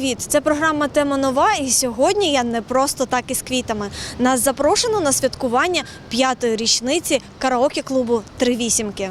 привіт! Це програма Тема нова. І сьогодні я не просто так із квітами. Нас запрошено на святкування п'ятої річниці караоке клубу Три вісімки.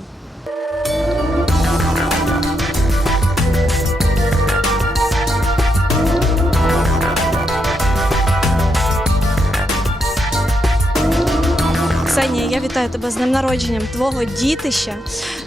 Ксенія, я вітаю тебе з днем народженням твого дітища.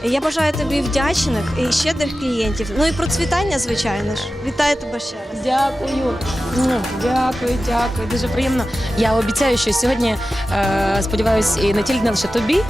Я бажаю тобі вдячних і щедрих клієнтів. Ну і процвітання, звичайно ж. Вітаю тебе ще раз. Дякую. Ну, Дякую, дякую. Дуже приємно. Я обіцяю, що сьогодні е, сподіваюся, і не тільки не лише тобі,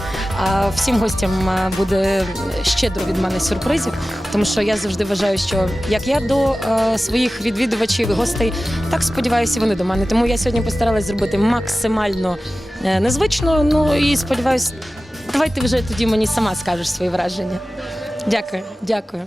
а всім гостям е, буде щедро від мене сюрпризів. Тому що я завжди вважаю, що як я до е, своїх відвідувачів і гостей, так сподіваюся, вони до мене. Тому я сьогодні постаралась зробити максимально незвично. Ну і сподіваюся, давай ти вже тоді мені сама скажеш свої враження. Дякую, дякую.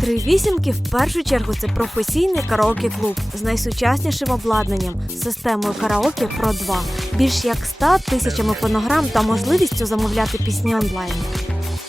Три вісімки в першу чергу це професійний караоке-клуб з найсучаснішим обладнанням, системою караоке Pro 2, більш як 100 тисячами фонограм та можливістю замовляти пісні онлайн.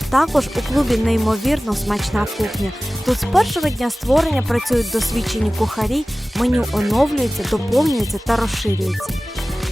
Також у клубі неймовірно смачна кухня. Тут з першого дня створення працюють досвідчені кухарі, меню оновлюється, доповнюється та розширюється.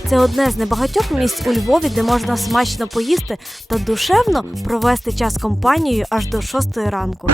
Це одне з небагатьох місць у Львові, де можна смачно поїсти та душевно провести час компанією аж до 6 ранку.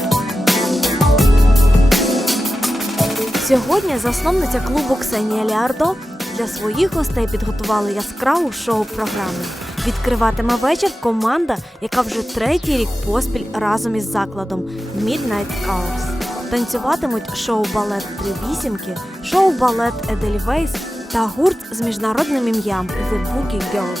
Сьогодні засновниця клубу Ксенія Ліардо для своїх гостей підготували яскраву шоу-програму. Відкриватиме вечір команда, яка вже третій рік поспіль разом із закладом Midnight Hours. Танцюватимуть шоу-балет Три вісімки, шоу-балет Edelweiss та гурт з міжнародним ім'ям The Boogie Girls.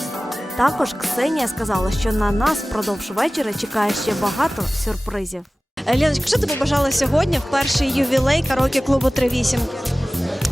Також Ксенія сказала, що на нас впродовж вечора чекає ще багато сюрпризів. Леночка, що ти побажала сьогодні в перший ювілей караоке клубу Три вісімки?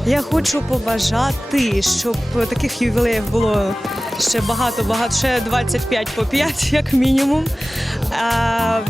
Я хочу побажати, щоб таких ювілеїв було ще багато, багато, ще 25 по 5, як мінімум.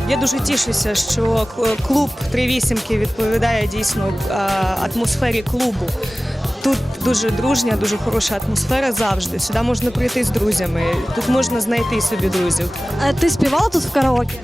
Я дуже тішуся, що клуб «Три вісімки» відповідає дійсно атмосфері клубу. Тут дуже дружня, дуже хороша атмосфера завжди. Сюди можна прийти з друзями, тут можна знайти собі друзів. А Ти співала тут в караоке?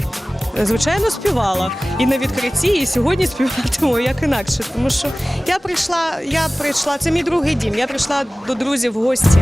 Звичайно, співала і на відкритті, і сьогодні співатиму як інакше. Тому що я прийшла, я прийшла, це мій другий дім. Я прийшла до друзів в гості.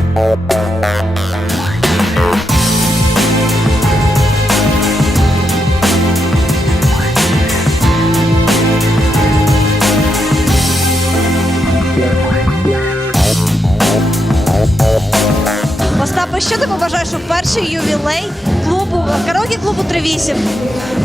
Що перший ювілей клубу караоке клубу Три вісімки?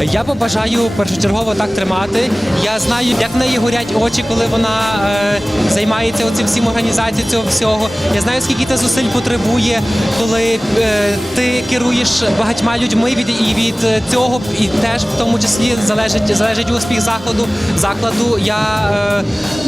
Я побажаю першочергово так тримати. Я знаю, як в неї горять очі, коли вона е, займається цим всім організацією цього всього. Я знаю, скільки це зусиль потребує, коли е, ти керуєш багатьма людьми від і від е, цього, і теж в тому числі залежить залежить успіх заходу закладу. Я е,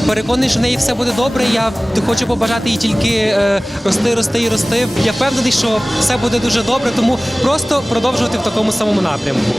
переконаний, що в неї все буде добре. Я хочу побажати їй тільки е, рости, рости і рости. Я впевнений, що все буде дуже добре, тому просто продовжувати в такому самому напрямку.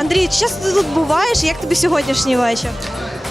Андрій, часто тут буваєш? Як тобі сьогоднішній вечір?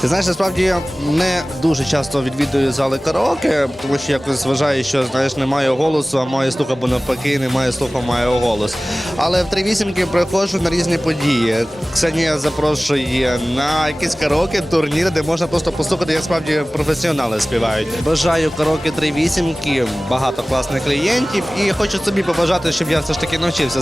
Ти знаєш, насправді я не дуже часто відвідую зали караоке, тому що якось вважаю, що знаєш, немає голосу, а має слух або навпаки, немає слуху, має голос. Але в три вісімки приходжу на різні події. Ксенія запрошує на якісь караоке, турніри, де можна просто послухати, як справді професіонали співають. Бажаю караоке три вісімки, багато класних клієнтів, і хочу собі побажати, щоб я все ж таки навчився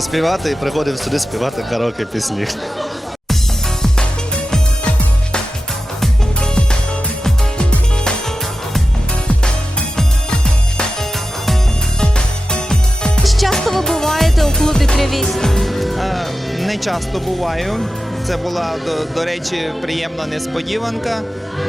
співати і приходив сюди співати караоке пісні. Часто буваю. Це була, до, до речі, приємна несподіванка.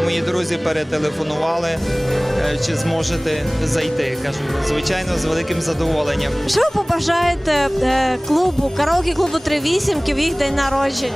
Мої друзі перетелефонували, е, чи зможете зайти. Кажу, звичайно, з великим задоволенням. Що ви побажаєте е, клубу, караоке клубу Три вісімки в їх день народження?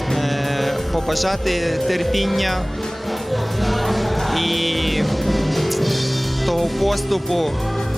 Е, Побажати терпіння і того поступу,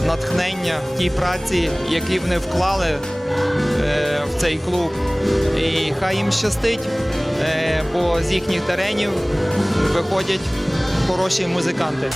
натхнення тій праці, які вони вклали цей клуб. І хай їм щастить, е, бо з їхніх теренів виходять хороші музиканти.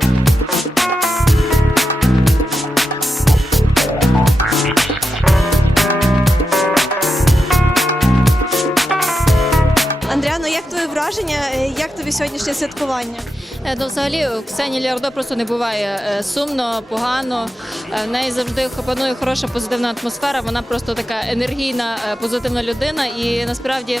Андріано, як твоє враження? Е, Як тобі сьогоднішнє святкування? Е, Ну, взагалі, у Ксенії Ліардо просто не буває е, сумно, погано. Е, В неї завжди панує хороша позитивна атмосфера. Вона просто така енергійна, позитивна людина. І насправді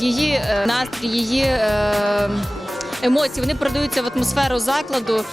її настрій, її. Емоції вони передаються в атмосферу закладу,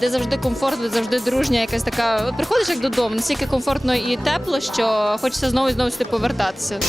де завжди комфортно, де завжди дружня, якась така. Приходиш як додому, настільки комфортно і тепло, що хочеться знову і знову сюди повертатися.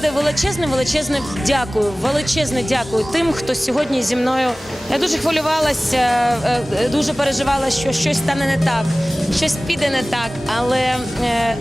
Сказати величезне, величезне дякую, величезне дякую тим, хто сьогодні зі мною. Я дуже хвилювалася, е, е, дуже переживала, що щось стане не так, щось піде не так, але е,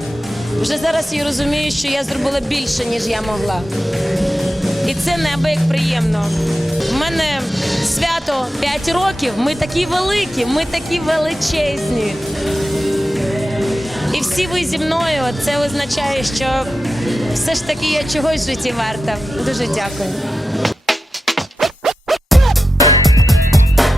вже зараз я розумію, що я зробила більше, ніж я могла. І це неабияк приємно. У мене свято 5 років. Ми такі великі, ми такі величезні. Всі ви зі мною. Це означає, що все ж таки я чогось в житті варта. Дуже дякую.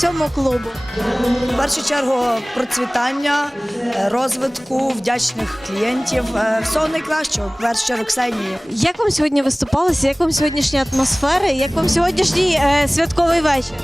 Цьому клубу? В першу чергу процвітання, е, розвитку, вдячних клієнтів. е, Всього найкращого. В першу чергу Ксенії. Як вам сьогодні виступалося? Як вам сьогоднішня атмосфера? Як вам сьогоднішній е, святковий вечір?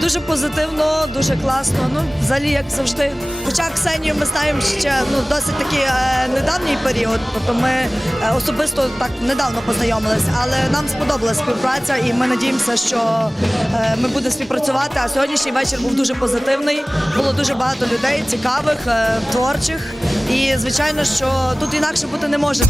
Дуже позитивно, дуже класно. Ну, взагалі, як завжди. Хоча Ксенію ми знаємо ще ну, досить такий е, недавній період, тобто ми е, особисто так недавно познайомились, але нам сподобалася співпраця, і ми надіємося, що е, ми будемо співпрацювати. А сьогоднішній вечір був дуже позитивний. Було дуже багато людей, цікавих, е, творчих. І звичайно, що тут інакше бути не може.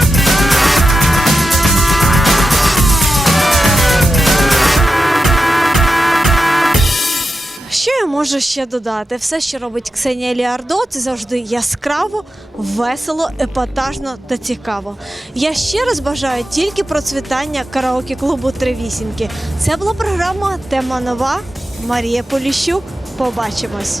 Можу ще додати? Все, що робить Ксенія Ліардо, це завжди яскраво, весело, епатажно та цікаво. Я ще раз бажаю тільки процвітання караоке клубу Три вісімки. Це була програма Тема нова. Марія Поліщук. Побачимось.